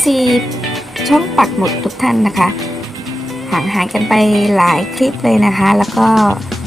FC ช่องปักหมุดทุกท่านนะคะ ห่างหายกันไปหลายคลิปเลยนะคะ แล้วก็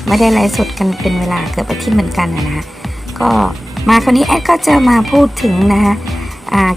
ไม่ได้ไลฟ์สดกันเป็นเวลาเกือบอาทิตย์เหมือนกันนะคะก็มาคราวนี้แอดก็จะมาพูดถึงนะคะ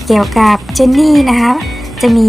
เกี่ยวกับเจนนี่นะคะจะมี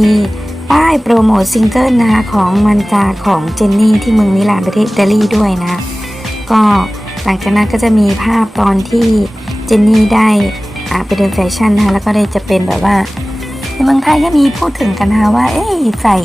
ป้ายโปรโมทซิงเกิลนะคะของมันจาของเจนนี่ที่เมืองมิลานประเทศอิตาลีด้วยนะะก็หลังจากนั้นก็จะมีภาพตอนที่เจนนี่ได้ไปเดินแฟชั่นนะคะแล้วก็ได้จะเป็นแบบว่า ในเมืองไทยก็มีพูดถึงกันนะคะว่า เอ๊ะใส่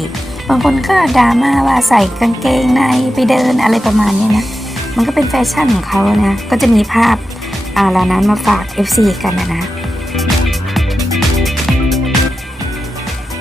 บางคนก็ดราม่าว่าใส่กางเกงในไปเดินอะไรประมาณนี้นะ มันก็เป็นแฟชั่นของเขานะ ก็จะมีภาพอ่าเหล่านั้นมาฝาก FC กันนะนะ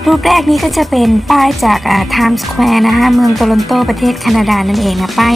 รูปแรกนี้ก็จะเป็นป้ายจากอ่า Times Square นะคะเมืองโตลอนโตประเทศแคนาดานั่นเองนะ ป้าย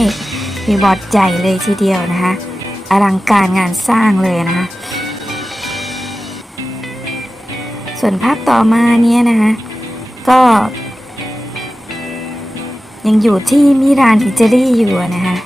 มีบอร์ดใหญ่เลยทีเดียวนะคะ อลังการงานสร้างเลยนะคะ ส่วนภาพต่อมาเนี่ยนะคะก็ ยังอยู่ที่มิรานอิตาลีอยู่นะคะ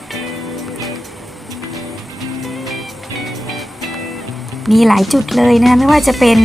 มีหลายจุดเลยนะไม่ว่าจะเป็น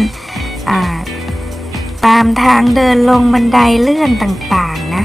าตามทางเดินลงบันไดเลื่อนต่างๆนะ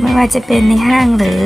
ไม่ว่าจะเป็นในห้างหรือ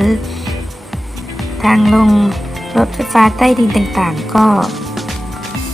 ทางลงรถไฟฟ้าใต้ดินต่างๆ ก็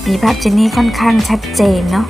มีภาพเจนนี่ค่อนข้างชัดเจนเนาะ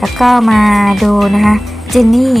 แล้วก็มาดูนะคะเจนนี่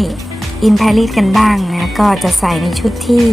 อินพาริสกันบ้างนะก็จะใส่ในชุดที่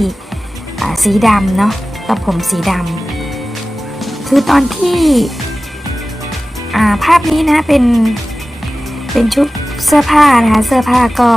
สีดำเนาะกับผมสีดำคือตอนที่าภาพนี้นะเป็นเป็นชุดเสื้อผ้านะคะเสื้อผ้าก็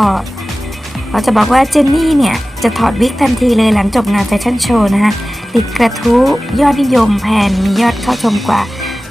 เราจะบอกว่าเจนนี่เนี่ย จะถอดวิกทันทีเลยหลังจบงานแฟชั่นโชว์นะคะติดกระทู้ยอดนิยมแผนมียอดเข้าชมกว่า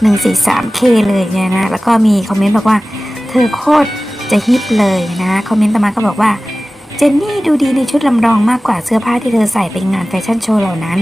143K เลยเนี่ยนะ แล้วก็มีคอมเมนต์บอกว่า เธอโคตรจะฮิปเลยนะ คอมเมนต์ต่อมาก็บอกว่า เจนนี่ดูดีในชุดลำลองมากกว่าเสื้อผ้าที่เธอใส่ไปงานแฟชั่นโชว์เหล่านั้น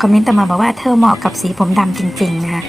คอมเมนต์ต่อมาบอกว่าเธอเหมาะกับสีผมดำจริงๆนะคะ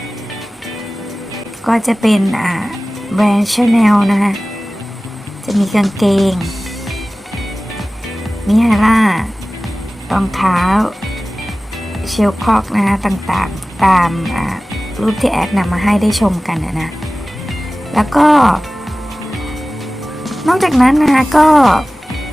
ก็จะเป็นอ่าแบรนด์ชาแนลนะคะ จะมีกางเกงมีฮาร่ารองเท้า เชลคอกนะคะต่างๆ ตามอ่า รูปที่แอดนำมาให้ได้ชมกันนะ แล้วก็ นอกจากนั้นนะคะก็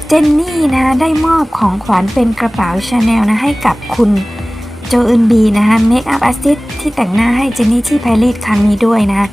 เจนนี่นะคะได้มอบของขวัญเป็นกระเป๋าชาแนลนะให้กับคุณโจอึนบีนะคะเมคอัพอาร์ติสที่แต่งหน้าให้เจนนี่ที่ปารีสครั้งนี้ด้วยนะคะ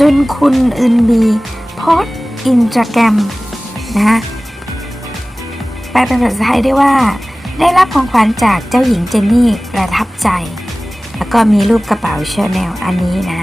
จนคุณอึนบีโพสอินสตาแกรมนะคะแปลเป็นภาษาไทยได้ว่า ได้รับของขวัญจากเจ้าหญิงเจนนี่ประทับใจ แล้วก็มีรูปกระเป๋าชาแนลอันนี้นะ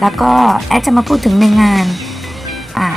แล้วก็แอดจะมาพูดถึงในงาน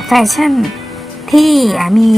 แฟชั่นที่มี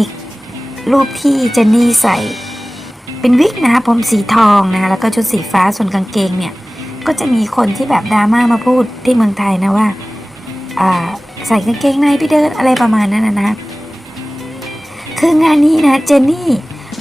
รูปที่เจนนี่ใส่เป็นวิกนะคะผมสีทองนะคะแล้วก็ชุดสีฟ้าส่วนกางเกงเนี่ย ก็จะมีคนที่แบบดราม่ามาพูดที่เมืองไทยนะว่าอ่าใส่กางเกงในไปเดินอะไรประมาณนั้นนะนะคืองานนี้นะเจนนี่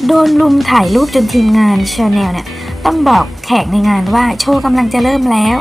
โดนลุมถ่ายรูปจนทีมงานชาแนลเนี่ยต้องบอกแขกในงานว่าโชว์กำลังจะเริ่มแล้ว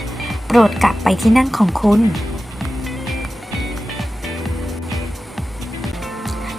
โปรดกลับไปที่นั่งของคุณ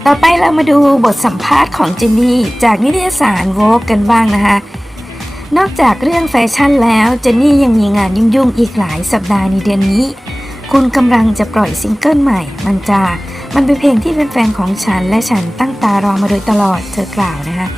ต่อไปเรามาดูบทสัมภาษณ์ของเจนนี่จากนิตยสารโวกกันบ้างนะคะ นอกจากเรื่องแฟชั่นแล้วเจนนี่ยังมีงานยุ่งๆอีกหลายสัปดาห์ในเดือนนี้ คุณกำลังจะปล่อยซิงเกิลใหม่ มันจา มันเป็นเพลงที่แฟนๆของฉันและฉันตั้งตารอมาโดยตลอด เธอกล่าวนะคะ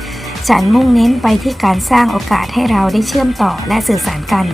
ฉันมุ่งเน้นไปที่การสร้างโอกาสให้เราได้เชื่อมต่อและสื่อสารกัน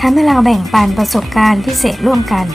ทำให้เราแบ่งปันประสบการณ์พิเศษร่วมกัน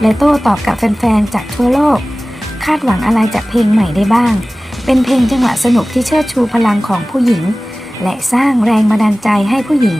และโต้ตอบกับแฟนๆจากทั่วโลก คาดหวังอะไรจากเพลงใหม่ได้บ้าง เป็นเพลงจังหวะสนุกที่เชิดชูพลังของผู้หญิง และสร้างแรงบันดาลใจให้ผู้หญิง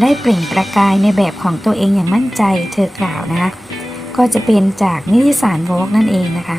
ได้เปล่งประกายในแบบของตัวเองอย่างมั่นใจ เธอกล่าวนะคะ ก็จะเป็นจากนิตยสารโวกนั่นเองนะคะ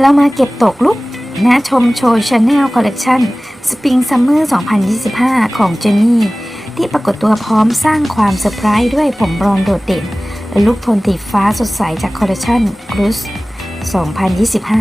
เรามาเก็บตกลุกนะชมโชว์ชาแนลคอลเลกชันสปริงซัมเมอร์2025 ของเจนนี่ที่ปรากฏตัวพร้อมสร้างความเซอร์ไพรส์ด้วยผมบรอนโดดเด่นและลุคโทนสีฟ้าสดใสจากคอลเลกชันครูส2025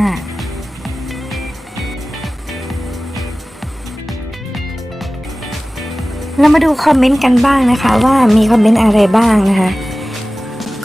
เรามาดูคอมเมนต์กันบ้างนะคะ ว่ามีคอมเมนต์อะไรบ้างนะคะ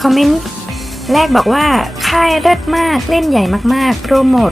คอมเมนต์แรกบอกว่า ค่ายเลิศมากเล่นใหญ่มากๆ โปรโมท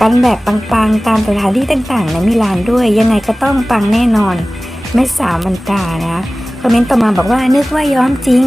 กันแบบปังๆ ตามสถานที่ต่างๆ ในมิลานด้วยยังไงก็ต้องปังแน่นอน ไม่สาวมันตานะคอมเมนต์ต่อมาบอกว่านึกว่าย้อมจริง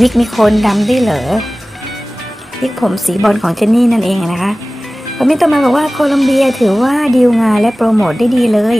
วิกมีโคนดำด้วยเหรอวิกผมสีบอลของเจนนี่นั่นเองนะคะคอมเมนต์ต่อมาบอกว่าโคลัมเบียถือว่าดีลงานและโปรโมทได้ดีเลย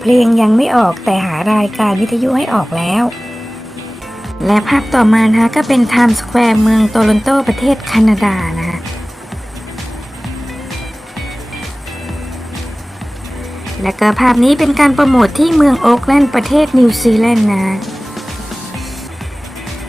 เพลงยังไม่ออกแต่หารายการวิทยุให้ออกแล้ว และภาพต่อมานะคะก็เป็นไทม์สแควร์เมืองโตลอนโตประเทศแคนาดานะคะและก็ภาพนี้เป็นการโปรโมทที่เมืองโอ๊กแลนด์ประเทศนิวซีแลนด์นะ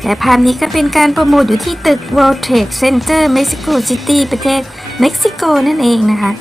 และภาพนี้ก็เป็นการโปรโมทอยู่ที่ตึก World Trade Center Mexico City ประเทศเม็กซิโกนั่นเองนะคะ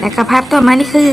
และก็ภาพต่อมานี่คือ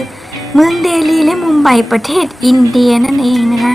เมืองเดลีและมุมไบประเทศอินเดียนั่นเองนะคะ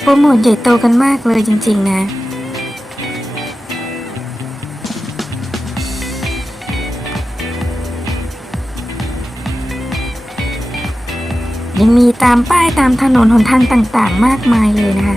โปรโมทใหญ่โตกันมากเลยจริงๆนะ ยังมีตามป้ายตามถนนหนทางต่างๆ มากมายเลยนะคะ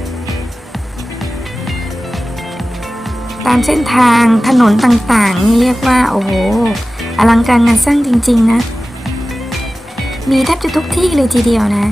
ตามเส้นทางถนนต่างๆ นี่เรียกว่า โอ้โห อลังการงานสร้างจริง ๆ นะ มีแทบจะทุกที่เลยทีเดียวนะ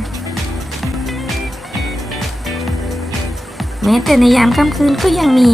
แม้แต่ในยามค่ำคืนก็ยังมี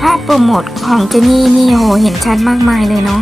ภาพโปรโมทของเจนี่นี่โหเห็นชัดมากมายเลยเนาะ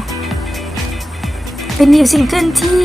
เป็นนิวซิงเกิลที่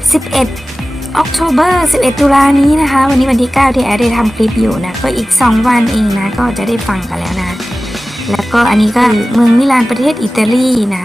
11 ออกโทเบอร์ 11 ตุลานี้นะคะ วันนี้วันที่ 9 ที่แอดได้ทำคลิปอยู่นะ ก็อีก 2 วันเองนะ ก็จะได้ฟังกันแล้วนะ แล้วก็อันนี้ก็เมืองมิลานประเทศอิตาลีนะ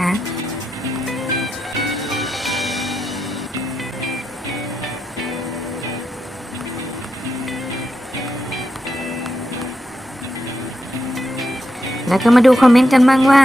แล้วก็มาดูคอมเมนต์กันบ้างว่า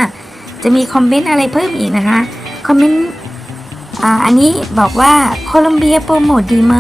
จะมีคอมเมนต์อะไรเพิ่มอีกนะคะ คอมเมนต์อ่าอันนี้บอกว่าโคลอมเบียโปรโมทดีม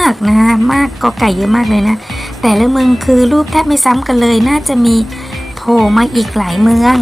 ากนะคะมากกอไก่เยอะมากเลยนะ แต่ละเมืองคือรูปแทบไม่ซ้ำกันเลย น่าจะมีโผล่มาอีกหลายเมือง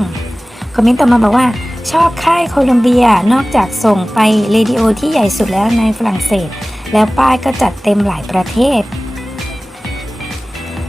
คอมเมนต์ต่อมาบอกว่าชอบค่ายโคลอมเบียนอกจากส่งไปเรดิโอที่ใหญ่สุดแล้วในฝรั่งเศส แล้วป้ายก็จัดเต็มหลายประเทศ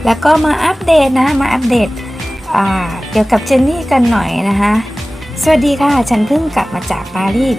แล้วก็มาอัปเดตนะมาอัปเดต เกี่ยวกับเจนนี่กันหน่อยนะคะ สวัสดีค่ะ ฉันเพิ่งกลับมาจากปารีส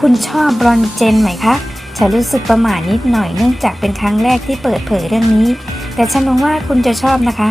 คุณชอบบรอนเจนไหมคะ ฉันรู้สึกประหม่านิดหน่อยเนื่องจากเป็นครั้งแรกที่เปิดเผยเรื่องนี้ แต่ฉันมองว่าคุณจะชอบนะคะ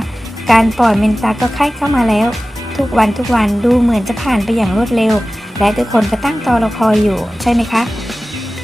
การปล่อยเมนตาก็ใกล้เข้ามาแล้ว ทุกวันทุกวันดูเหมือนจะผ่านไปอย่างรวดเร็ว และทุกคนก็ตั้งตอรอคอยอยู่ ใช่ไหมคะ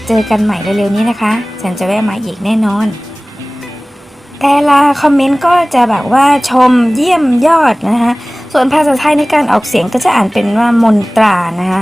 เจอกันใหม่เร็วๆนี้นะคะ ฉันจะแวะมาอีกแน่นอน แต่ละคอมเมนต์ก็จะแบบว่าชมเยี่ยมยอดนะคะส่วนภาษาไทยในการออกเสียงก็จะอ่านเป็นว่ามนตรานะคะ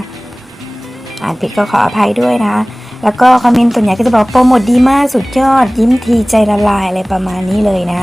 อ่านผิดก็ขออภัยด้วยนะคะแล้วก็คอมเมนต์ส่วนใหญ่ก็จะบอกโปรโมทดีมากสุดยอด ยิ้มทีใจละลายอะไรประมาณนี้เลยนะ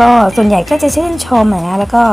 ก็ส่วนใหญ่ก็จะชื่นชมอะนะแล้วก็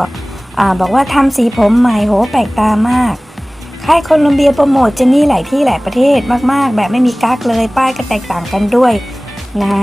บอกว่าทำสีผมใหม่โหแปลกตามากค่ายโคลอมเบียโปรโมทเจนนี่หลายที่หลายประเทศมาก ๆ แบบไม่มีกั๊กเลยป้ายก็แตกต่างกันด้วยนะ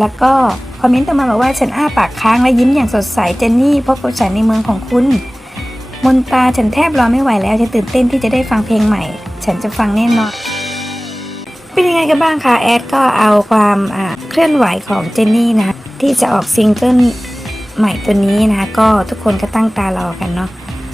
แล้วก็คอมเมนต์ต่อมาบอกว่าฉันอ้าปากค้างและยิ้มอย่างสดใสเจนนี่พบกับฉันในเมืองของคุณ มนตาฉันแทบรอไม่ไหวแล้วฉันตื่นเต้นที่จะได้ฟังเพลงใหม่ ฉันจะฟังแน่นอนเป็นยังไงกันบ้างคะแอดก็เอาความเคลื่อนไหวของเจนนี่นะที่จะออกซิงเกิลใหม่ตัวนี้นะคะก็ทุกคนก็ตั้งตารอกันเนาะ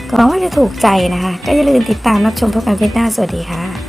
ก็หวังว่าจะถูกใจนะคะ ก็อย่าลืมติดตามรับชมพบกันคลิปหน้าสวัสดีค่ะ